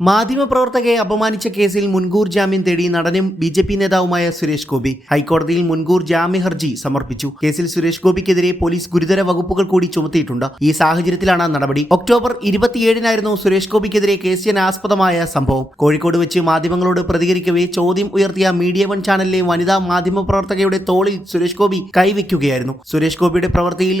മാധ്യമപ്രവർത്തകയെ അപമാനിച്ച കേസിൽ മുൻകൂർ ജാമ്യം തേടി നടനും ബി ജെ പി നേതാവുമായ സുരേഷ് ഗോപി. ഹൈക്കോടതിയിൽ മുൻകൂർ ജാമ്യ ഹർജി സമർപ്പിച്ചു. കേസിൽ സുരേഷ് ഗോപിക്കെതിരെ പോലീസ് ഗുരുതര വകുപ്പുകൾ കൂടി ചുമത്തിയിട്ടുണ്ട്. ഈ സാഹചര്യത്തിലാണ് നടപടി. ഒക്ടോബർ ഇരുപത്തിയേഴിനായിരുന്നു സുരേഷ് ഗോപിക്കെതിരെ കേസിനാസ്പദമായ സംഭവം. കോഴിക്കോട് വെച്ച് മാധ്യമങ്ങളോട് പ്രതികരിക്കവേ ചോദ്യം ഉയർത്തിയ മീഡിയ വൺ ചാനലിലെ വനിതാ മാധ്യമപ്രവർത്തകയുടെ തോളിൽ സുരേഷ് ഗോപി കൈവയ്ക്കുകയായിരുന്നു സുരേഷ് ഗോപിയുടെ പ്രവൃത്തിയിൽ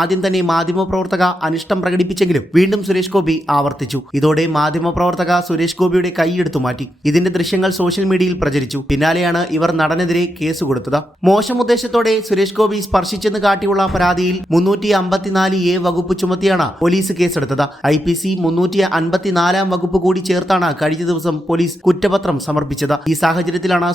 ആദ്യം തന്നെ മാധ്യമപ്രവർത്തക അനിഷ്ടം പ്രകടിപ്പിച്ചെങ്കിലും വീണ്ടും സുരേഷ് ഗോപി ആവർത്തിച്ചു. ഇതോടെ മാധ്യമപ്രവർത്തക സുരേഷ് ഗോപിയുടെ കൈയെടുത്തു മാറ്റി. ഇതിന്റെ ദൃശ്യങ്ങൾ സോഷ്യൽ മീഡിയയിൽ പ്രചരിച്ചു. പിന്നാലെയാണ് ഇവർ നടനെതിരെ കേസ് കൊടുത്തത്. മോശം ഉദ്ദേശത്തോടെ സുരേഷ് ഗോപി സ്പർശിച്ചെന്ന് കാട്ടിയുള്ള പരാതിയിൽ മുന്നൂറ്റി അമ്പത്തിനാല് എ വകുപ്പ് ചുമത്തിയാണ് പോലീസ് കേസെടുത്തത്. ഐ പി സി മുന്നൂറ്റി അൻപത്തിനാലാം വകുപ്പ് കൂടി ചേർത്താണ് കഴിഞ്ഞ ദിവസം പോലീസ് കുറ്റപത്രം സമർപ്പിച്ചത്. ഈ സാഹചര്യത്തിലാണ്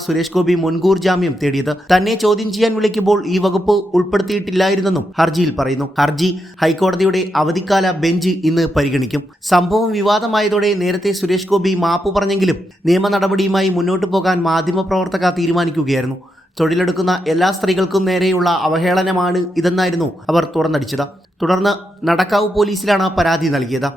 സുരേഷ് ഗോപി മുൻകൂർ ജാമ്യം തേടിയത്. തന്നെ ചോദ്യം ചെയ്യാൻ വിളിക്കുമ്പോൾ ഈ വകുപ്പ് ഉൾപ്പെടുത്തിയിട്ടില്ലായിരുന്നെന്നും ഹർജിയിൽ പറയുന്നു. ഹർജി ഹൈക്കോടതിയുടെ അവധിക്കാല ബെഞ്ച് ഇന്ന് പരിഗണിക്കും. സംഭവം വിവാദമായതോടെ നേരത്തെ സുരേഷ് ഗോപി മാപ്പ് പറഞ്ഞെങ്കിലും നിയമ നടപടിയുമായി മുന്നോട്ടു പോകാൻ മാധ്യമപ്രവർത്തക തീരുമാനിക്കുകയായിരുന്നു. തൊഴിലെടുക്കുന്ന എല്ലാ സ്ത്രീകൾക്കും നേരെയുള്ള അവഹേളനമാണ് ഇതെന്നായിരുന്നു അവർ തുറന്നടിച്ചത്. തുടർന്ന് നടക്കാവ് പോലീസിലാണ് പരാതി നൽകിയത്.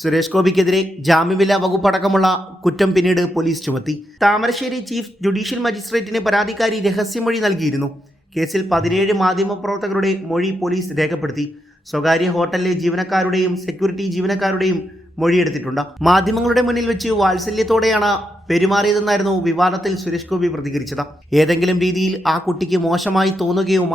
സുരേഷ് ഗോപിക്കെതിരെ ജാമ്യവില വകുപ്പടക്കമുള്ള കുറ്റം പിന്നീട് പോലീസ് ചുമത്തി. താമരശ്ശേരി ചീഫ് ജുഡീഷ്യൽ മജിസ്ട്രേറ്റിന് പരാതിക്കാരി രഹസ്യമൊഴി നൽകിയിരുന്നു. കേസിൽ പതിനേഴ് മാധ്യമപ്രവർത്തകരുടെ മൊഴി പോലീസ് രേഖപ്പെടുത്തി. സ്വകാര്യ ഹോട്ടലിലെ ജീവനക്കാരുടെയും സെക്യൂരിറ്റി ജീവനക്കാരുടെയും മൊഴിയെടുത്തിട്ടുണ്ട്. മാധ്യമങ്ങളുടെ മുന്നിൽ വെച്ച് വാത്സല്യത്തോടെയാണ് പെരുമാറിയതെന്നായിരുന്നു വിവാദത്തിൽ സുരേഷ് ഗോപി പ്രതികരിച്ചത്. ഏതെങ്കിലും രീതിയിൽ ആ കുട്ടിക്ക് മോശമായി തോന്നുകയോ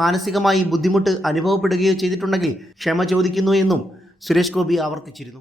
മാനസികമായി ബുദ്ധിമുട്ട് അനുഭവപ്പെടുകയോ ചെയ്തിട്ടുണ്ടെങ്കിൽ ക്ഷമ ചോദിക്കുന്നു എന്നും സുരേഷ് ഗോപി ആവർത്തിച്ചിരുന്നു.